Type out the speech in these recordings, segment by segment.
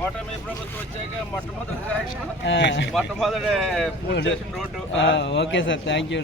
ఓటమి ప్రభుత్వం వచ్చాక మొట్టమొదటి కరెక్షన్ మొట్టమొదటి పూర్తి చేసిన రోడ్డు. ఆ, ఓకే సార్ థ్యాంక్ యూ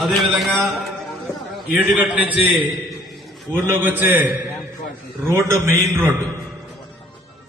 అదేవిధంగా ఏడుగట్టు నుంచి ఊర్లోకి వచ్చే రోడ్డు మెయిన్ రోడ్డు.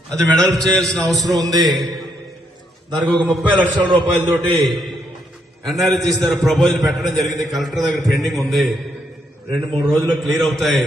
అది వెడల్పు చేయాల్సిన అవసరం ఉంది. దానికి ఒక ముప్పై లక్షల రూపాయలతోటి ఎన్ఆర్ఐ తీసిన ప్రపోజల్ పెట్టడం జరిగింది. కలెక్టర్ దగ్గర పెండింగ్ ఉంది. రెండు మూడు రోజుల్లో క్లియర్ అవుతాయి.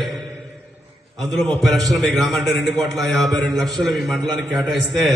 అందులో ముప్పై లక్షలు మీ గ్రామానికి రెండు కోట్ల యాభై రెండు లక్షలు మీ మండలానికి కేటాయిస్తే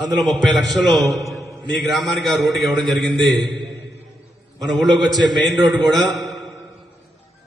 అందులో ముప్పై లక్షలు మీ గ్రామానికి ఆ రోడ్డుకి ఇవ్వడం జరిగింది. మన ఊళ్ళోకి వచ్చే మెయిన్ రోడ్డు కూడా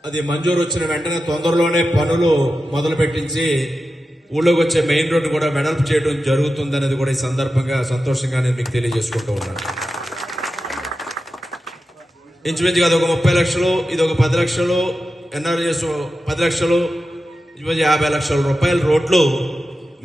అది మంజూరు వచ్చిన వెంటనే తొందరలోనే పనులు మొదలు పెట్టించి ఊళ్ళోకి వచ్చే మెయిన్ రోడ్డు కూడా వెడల్పు చేయడం జరుగుతుందనేది కూడా ఈ సందర్భంగా సంతోషంగా నేను మీకు తెలియజేసుకుంటూ ఉన్నాను. ఇంచుమించుగా అది ఒక ముప్పై లక్షలు ఇది ఒక పది లక్షలు ఎన్ఆర్ఎస్ పది లక్షలు ఇంచుమించు యాభై లక్షల రూపాయల రోడ్లు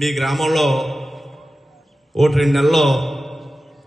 మీ గ్రామంలో ఒకటి రెండు నెలల్లో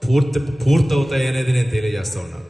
పూర్తి పూర్తవుతాయి అనేది నేను తెలియజేస్తా ఉన్నాను.